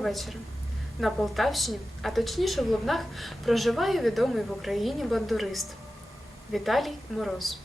вечора. На Полтавщині, а точніше в Лубнах, проживає відомий в Україні бандурист Віталій Мороз.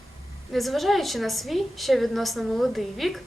Незважаючи на свій ще відносно молодий вік,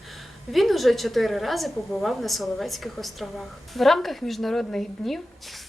він уже чотири рази побував на Соловецьких островах. В рамках міжнародних днів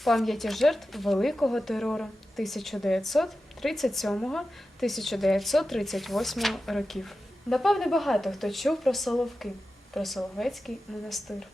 пам'яті жертв великого терору 1937-1938 років. Напевне, багато хто чув про Соловки, про Соловецький монастир.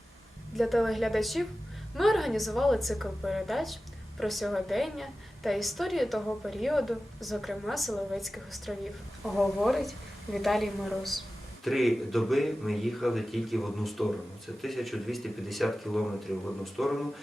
Для телеглядачів ми організували цикл передач про сьогодення та історію того періоду, зокрема Соловецьких островів. Говорить Віталій Мороз. Три доби ми їхали тільки в одну сторону. Це 1250 кілометрів в одну сторону.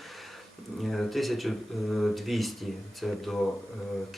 Е, 1200 це до е,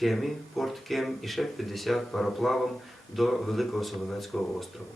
Кемі, порт Кем, і ще 50 пароплавом до Великого Соловецького острову.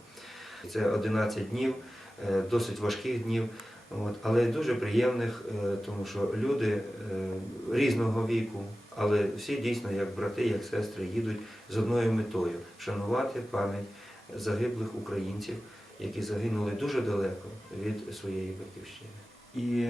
Це 11 днів, е, досить важких днів, от, але дуже приємних, е, тому що люди е, різного віку, але всі дійсно як брати, як сестри їдуть з одною метою вшанувати пам'ять загиблих українців, які загинули дуже далеко від своєї батьківщини. І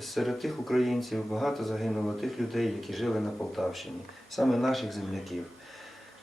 серед тих українців багато загинуло тих людей, які жили на Полтавщині, саме наших земляків.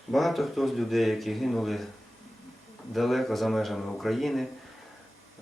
Багато хто з людей, які гинули далеко за межами України,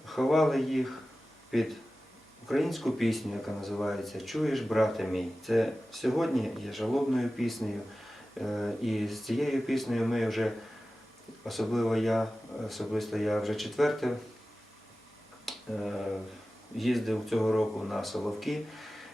ховали їх під українську пісню, яка називається Чуєш, брате мій. Це сьогодні є жалобною піснею. Е, І з цією піснею ми вже Особливо я, особисто я вже четверте е, їздив цього року на Соловки,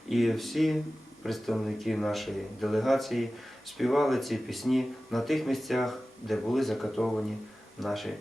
і всі представники нашої делегації співали ці пісні на тих місцях, де були закатовані наші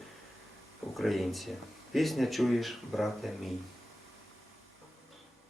українці. Пісня Чуєш, брате мій.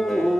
Oh.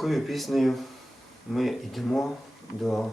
Такою піснею ми йдемо до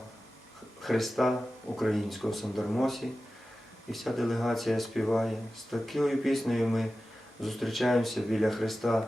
Христа українського Сандармосі, і вся делегація співає. З такою піснею ми зустрічаємося біля Христа,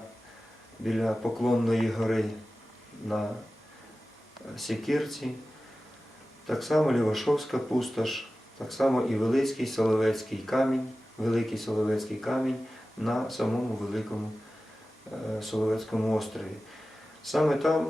біля Поклонної гори на Сікірці. Так само Лівашовська пустош, так само і Великий Соловецький камінь, Великий Соловецький камінь на самому Великому е, Соловецькому острові. Саме там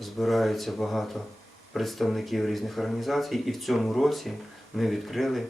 збирається багато представників різних організацій, і в цьому році ми відкрили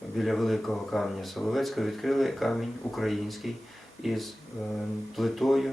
біля великого каменя Соловецького відкрили камінь український із е, плитою,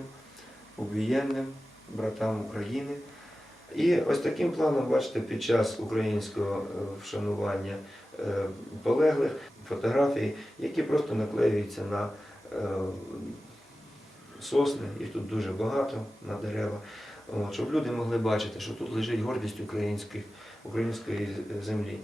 обвієнним братам України. І ось таким планом, бачите, під час українського е, вшанування е, полеглих фотографії, які просто наклеюються на сосни, їх тут дуже багато на дерева, От, щоб люди могли бачити, що тут лежить гордість українських, української землі.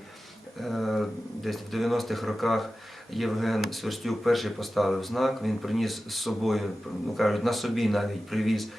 Е, Десь в 90-х роках Євген Сверстюк перший поставив знак, він приніс з собою, ну кажуть, на собі навіть привіз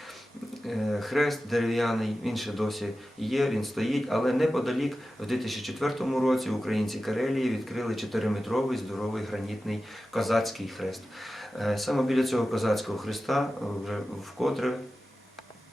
е, хрест дерев'яний, він ще досі є, він стоїть, але неподалік в 2004 році українці Карелії відкрили 4-метровий здоровий гранітний козацький хрест. Е, Саме біля цього козацького хреста е, вже вкотре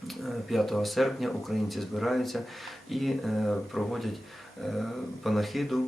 е, 5 серпня українці збираються і е, проводять е, панахиду,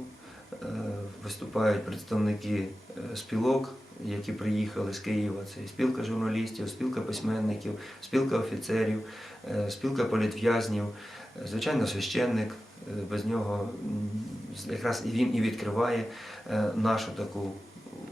е, виступають представники е, спілок, які приїхали з Києва. Це спілка журналістів, спілка письменників, спілка офіцерів, е, спілка політв'язнів, е, звичайно, священник. Е, Без нього якраз і він і відкриває е, нашу таку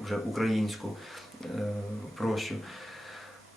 вже українську е, прощу.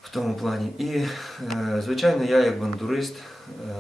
в тому плані. І, е, звичайно, я як бандурист е,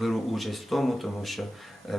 беру участь в тому, тому що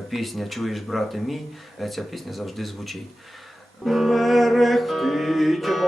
пісня Чуєш, брате мій, ця пісня завжди звучить. Мерехтить в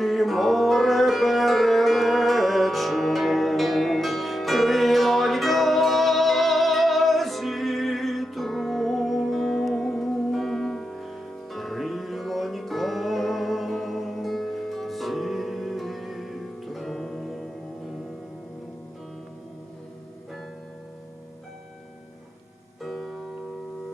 Mỗi